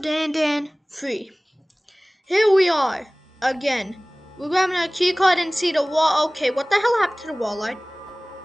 Dan Dan 3. Here we are, again. We're grabbing our key card and see the wall. Okay, what the hell happened to the wall light?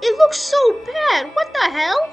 It looks so bad. What the hell?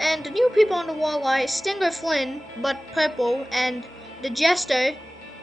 And the new people on the wall are Stinger Flynn, but purple, and the Jester,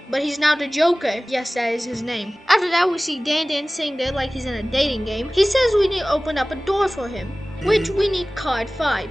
but he's now the Joker. Yes, that is his name. After that, we see Dan Dan sitting there like he's in a dating game. He says we need to open up a door for him, which we need card 5.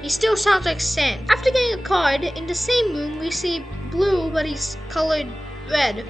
He still sounds like sand. After getting a card, in the same room we see blue, but he's colored red.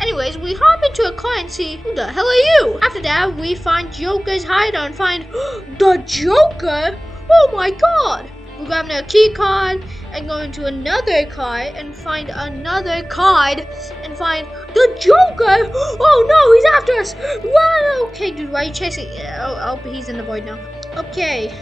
Anyways, we hop into a car and see who the hell are you? After that, we find Joker's hideout and find the Joker. Oh my god! We grab another key card and go into another car and find another card and find the Joker. Oh no, he's after us! Run! Okay, dude, why are you chasing? Oh, oh, he's in the void now. Okay.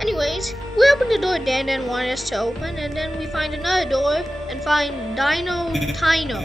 Anyways, we open the door Dan Dan wanted us to open, and then we find another door and find Dino Tino.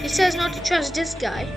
He says not to trust this guy.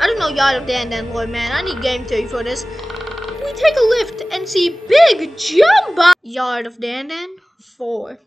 I don't know Yard of Dan Dan Lord, man. I need game theory for this. We take a lift and see Big Jumbo Yard of Dan Dan 4.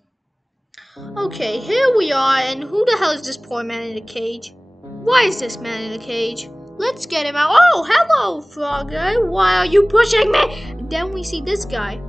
Okay, here we are, and who the hell is this poor man in the cage? Why is this man in the cage? Let's get him out. Oh, hello, frog guy. Why are you pushing me? Then we see this guy.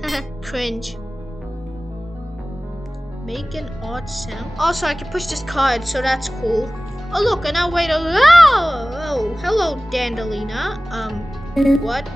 Cringe. Make an odd sound. Also, I can push this card, so that's cool. Oh, look, and now wait a oh, oh, hello, Dandelina. Um, what?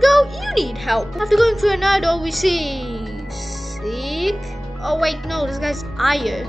Go, you need help. After going through another we see... Seek? Oh, wait, no, this guy's Ire.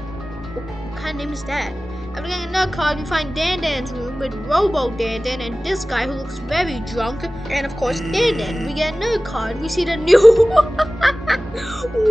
What kind of name is that? After getting another card, we find Dan Dan's room with Robo Dan Dan and this guy who looks very drunk. And of course, Dan Dan. We get another card. We see the new.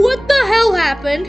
what the hell happened?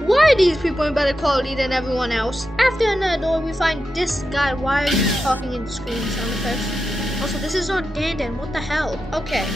Why are these people in better quality than everyone else? After another door, we find this guy. Why are you talking in screen sound effects? Also, this is not Dan Dan. What the hell? Okay,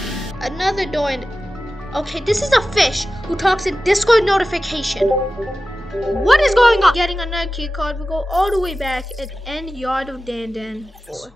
another door and. Okay, this is a fish who talks in Discord notification. What is going on? Getting another key card. We go all the way back at end yard of Dan Dan 4.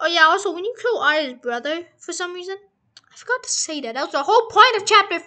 Oh yeah, also when you kill Aya's brother for some reason, I forgot to say that. That was the whole point of chapter 4.